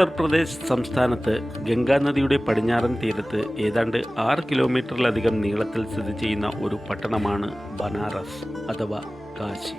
ഉത്തർപ്രദേശ് സംസ്ഥാനത്ത് ഗംഗാനദിയുടെ പടിഞ്ഞാറൻ തീരത്ത് ഏതാണ്ട് ആറ് കിലോമീറ്ററിലധികം നീളത്തിൽ സ്ഥിതി ചെയ്യുന്ന ഒരു പട്ടണമാണ് ബനാറസ് അഥവാ കാശി.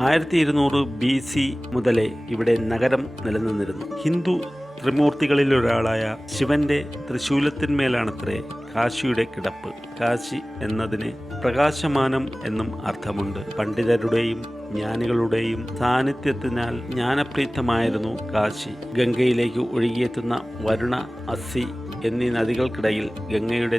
ആയിരത്തി ഇരുന്നൂറ് ബി സി മുതലേ ഇവിടെ നഗരം നിലനിന്നിരുന്നു. ഹിന്ദു ത്രിമൂർത്തികളിലൊരാളായ ശിവന്റെ തൃശൂലത്തിന്മേലാണത്രേ കാശിയുടെ കിടപ്പ്. കാശി എന്നതിന് പ്രകാശമാനം എന്നും അർത്ഥമുണ്ട്. പണ്ഡിതരുടെയും ജ്ഞാനികളുടെയും സാന്നിധ്യത്തിനാൽ ജ്ഞാനപ്രീതമായിരുന്നു കാശി. ഗംഗയിലേക്ക് ഒഴുകിയെത്തുന്ന വരുണ അസി എന്നീ നദികൾക്കിടയിൽ ഗംഗയുടെ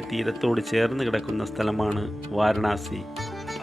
തീരത്തോട് ചേർന്ന് കിടക്കുന്ന സ്ഥലമാണ് വാരണാസി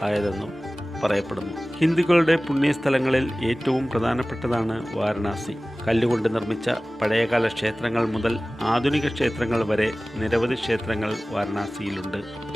ആയതെന്നും പറയപ്പെടുന്നു. ഹിന്ദുക്കളുടെ പുണ്യസ്ഥലങ്ങളിൽ ഏറ്റവും പ്രധാനപ്പെട്ടതാണ് വാരണാസി. കല്ലുകൊണ്ട് നിർമ്മിച്ച പഴയകാല ക്ഷേത്രങ്ങൾ മുതൽ ആധുനിക ക്ഷേത്രങ്ങൾ വരെ നിരവധി ക്ഷേത്രങ്ങൾ വാരണാസിയിലുണ്ട്.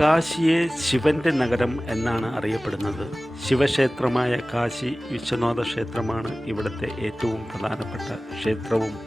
കാശിയെ ശിവന്റെ നഗരം എന്നാണ് അറിയപ്പെടുന്നത്. ശിവക്ഷേത്രമായ കാശി വിശ്വനാഥ ക്ഷേത്രമാണ് ഇവിടുത്തെ ഏറ്റവും പ്രധാനപ്പെട്ട ക്ഷേത്രവും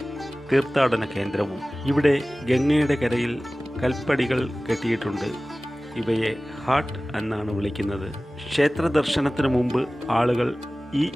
തീർത്ഥാടന കേന്ദ്രവും. ഇവിടെ ഗംഗയുടെ കരയിൽ കൽപ്പടികൾ കെട്ടിയിട്ടുണ്ട്. ഇവയെ ഹാട്ട് എന്നാണ് വിളിക്കുന്നത്. ക്ഷേത്ര ദർശനത്തിന് മുമ്പ് ആളുകൾ ഈ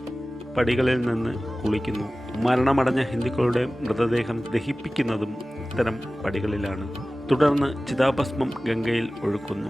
പടികളിൽ നിന്ന് കുളിക്കുന്നു. മരണമടഞ്ഞ ഹിന്ദുക്കളുടെ മൃതദേഹം ദഹിപ്പിക്കുന്നതും ഇത്തരം പടികളിലാണ്. തുടർന്ന് ചിതാഭസ്മം ഗംഗയിൽ ഒഴുക്കുന്നു.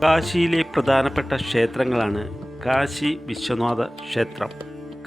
കാശിയിലെ പ്രധാനപ്പെട്ട ക്ഷേത്രങ്ങളാണ് കാശി വിശ്വനാഥ ക്ഷേത്രം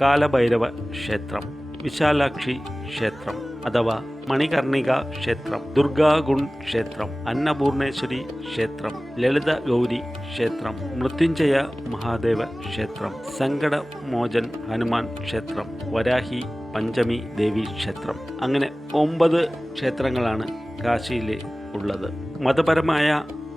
കാലഭൈരവ ക്ഷേത്രം. വിശാലാക്ഷി ക്ഷേത്രം അഥവാ മണികർണിക ക്ഷേത്രം ദുർഗാഗുൺ ക്ഷേത്രം അന്നപൂർണേശ്വരി ക്ഷേത്രം ലളിത ഗൗരി ക്ഷേത്രം മൃത്യുഞ്ജയ മഹാദേവ ക്ഷേത്രം സങ്കട മോചൻ ഹനുമാൻ ക്ഷേത്രം വരാഹി പഞ്ചമി ദേവി ക്ഷേത്രം. അങ്ങനെ ഒമ്പത് ക്ഷേത്രങ്ങളാണ് കാശിയിൽ ഉള്ളത്. മതപരമായ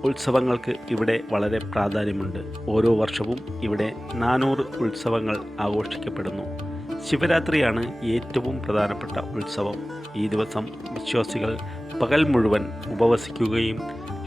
ഉത്സവങ്ങൾക്ക് ഇവിടെ വളരെ പ്രാധാന്യമുണ്ട്. ഓരോ വർഷവും ഇവിടെ നാനൂറ് ഉത്സവങ്ങൾ ആഘോഷിക്കപ്പെടുന്നു. ശിവരാത്രിയാണ് ഏറ്റവും പ്രധാനപ്പെട്ട ഉത്സവം. ഈ ദിവസം വിശ്വാസികൾ പകൽ മുഴുവൻ ഉപവസിക്കുകയും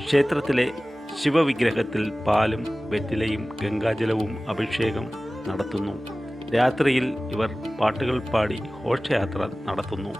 ക്ഷേത്രത്തിലെ ശിവവിഗ്രഹത്തിൽ പാലും വെറ്റിലയും ഗംഗാജലവും അഭിഷേകം നടത്തുന്നു. രാത്രിയിൽ ഇവർ പാട്ടുകൾ പാടി ഘോഷയാത്ര നടത്തുന്നു.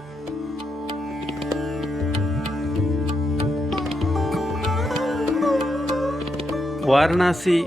വാരണാസി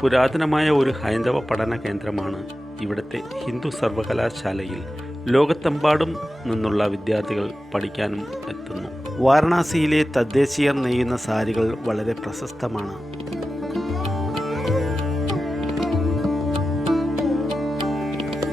പുരാതനമായ ഒരു ഹൈന്ദവ പഠന കേന്ദ്രമാണ് ഇവിടുത്തെ ഹിന്ദു സർവകലാശാലയിൽ ലോകത്തെമ്പാടും നിന്നുള്ള വിദ്യാർത്ഥികൾ പഠിക്കാനും എത്തുന്നു. വാരണാസിയിലെ തദ്ദേശീയർ നെയ്യുന്ന സാരികൾ വളരെ പ്രശസ്തമാണ്.